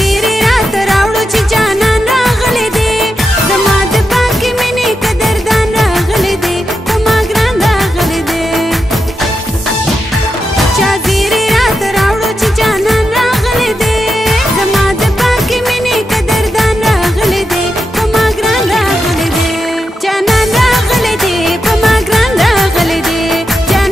फिरे रात रावडूची जाना